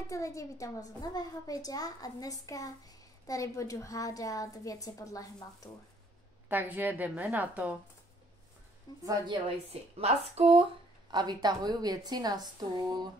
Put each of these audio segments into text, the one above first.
Ahojte lidi, vítám vás u nového videa a dneska tady budu hádat věci podle hmatu. Takže jdeme na to. Zadělej si masku a vytahuju věci na stůl.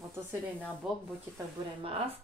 No to si dej na bok, bo ti to bude mást.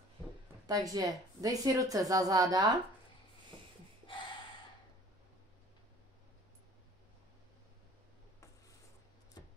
Takže dej si ruce za záda.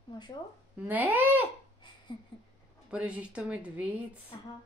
Můžu? Ne! Budeš jich to mít víc. Aha.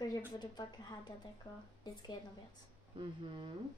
Jakože budu pak hádat jako vždycky jednu věc. Mhm.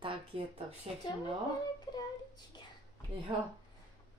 Tak je to všechno. Jo,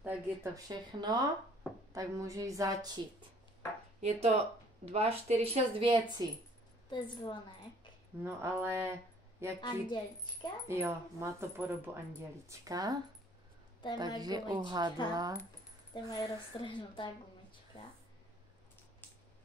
tak je to všechno. Tak můžeš začít. Je to 2, 4, 6 věcí. To je zvonek. No ale jaký... Andělička. Jo, má to podobu andělička. To je moje Takže gumička. uhadla. To je moje roztrhnutá gumička.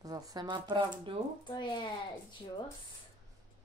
Zase má pravdu. To je džus.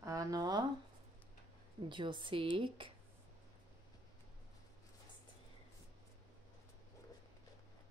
Ano. Džusík.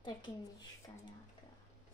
To je knížka nějaká.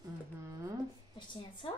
Mhm. Ještě něco?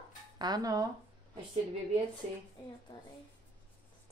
Ano. Ještě dvě věci. Jo, tady.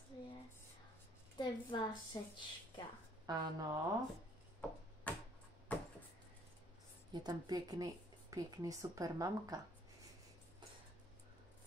To je... To je vařečka. Ano. Je tam pěkný, pěkný super mamka.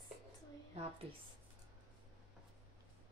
To je, Nápis.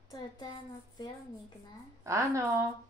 to je ten pilník, ne? Ano.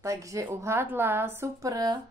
Takže uhádla, super.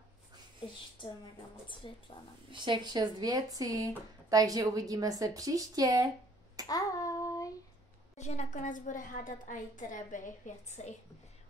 Ještě mega moc světla na mě. Všech šest věcí. Takže uvidíme se příště. Ahoj! Takže nakonec bude hádat i Treby věci.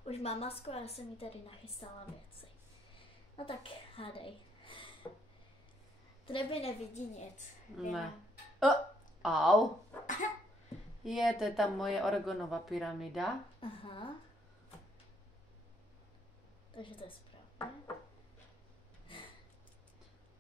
Už mám masku a já jsem jí tady nachystala věci. No tak hádej. Treby nevidí nic. Ne. O, au. Je, to je ta moje Oregonova pyramida. Aha. Takže to je správně.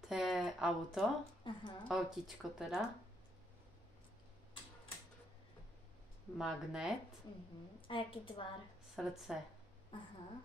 To je auto. Aha. Autičko teda. Magnet. Mhm. A jaký tvar? Srdce. Aha.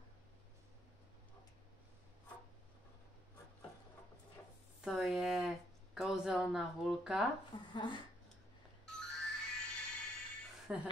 To je kouzelná hůlka.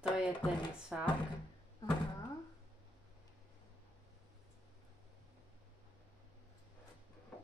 to je tenisák. Aha.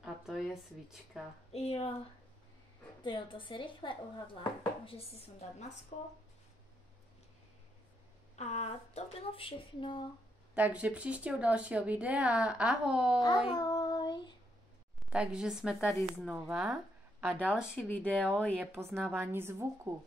A to je svíčka. Jo. Ty jo, to si rychle uhadla. Můžeš si sundat masku. A to bylo všechno. Takže příště u dalšího videa. Ahoj. Ahoj. Takže jsme tady znova a další video je poznávání zvuku.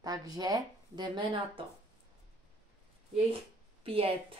Takže jdeme na to. Je jich pět.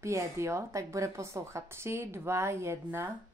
Pět, jo? Tak bude poslouchat tři, dva, jedna.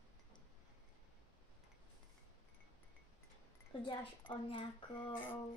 To děláš o nějakou...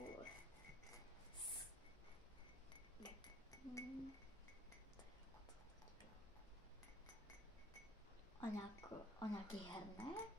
Hmm. O, nějakou, o nějaký hrnek?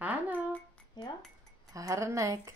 Ano. Jo? Hrnek.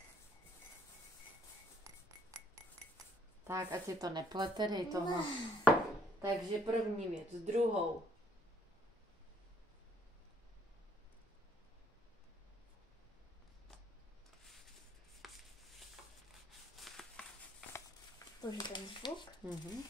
Tak, ať je to neplete, dej toho. Takže první věc, druhou. Je ten zvuk. Mhm.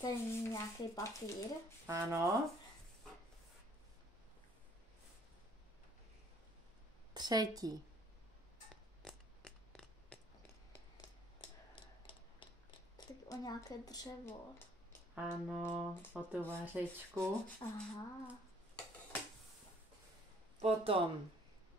To je nějaký papír. Ano. Třetí. Tak o nějaké dřevo. Ano, o tu vařečku. Aha. Potom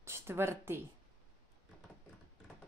čtvrtý.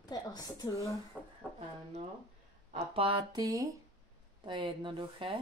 To je o stůl. Ano. A pátý, to je jednoduché.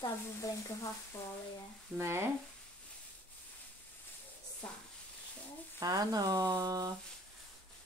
Ta bublinková folie. Ne? Sáček. Ano.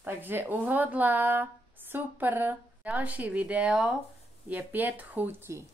Takže uhodla. Super. Další video je pět chutí.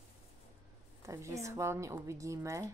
Takže Jo. schválně uvidíme.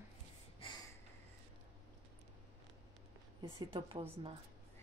jestli to pozná.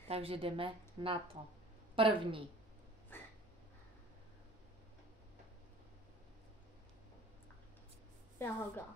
Takže jdeme na to. První. Jahoda.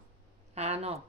Ano.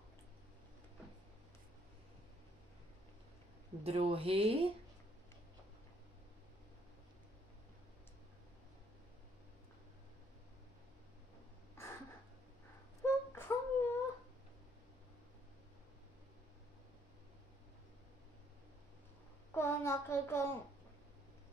Druhý. Kon, kon,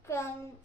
kon.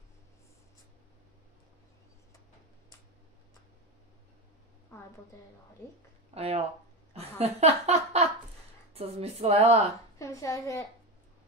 Alebo to je rohlík. A jo. Aha. Co jsi myslela? Jsem myslela, že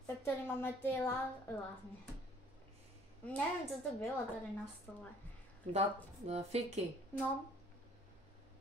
tak tady máme ty lá, lázně. Nevím, co to bylo tady na stole. Dat, eh, fiky. No,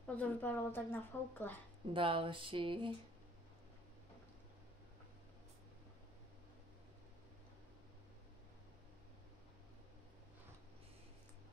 to to vypadalo tak nafoukle. Další.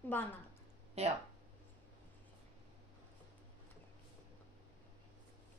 Banán. Jo.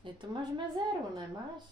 Ty tu máš mezeru, nemáš?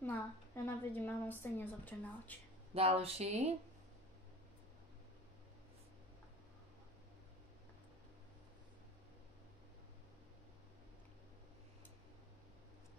No, já nevidím, já mám stejně zavřené oči. Další.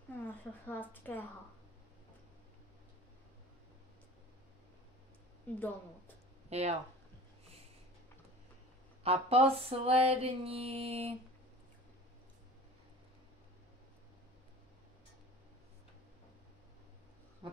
No, co sladkého. Donut. Jo. A poslední.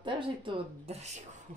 Otevři tu držku.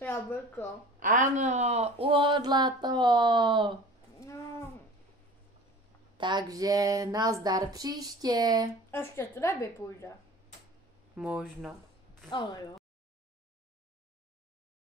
Jablko. Ano, uhodla to. No, Takže nazdar příště. ještě třeby půjde. Možno. Ale jo.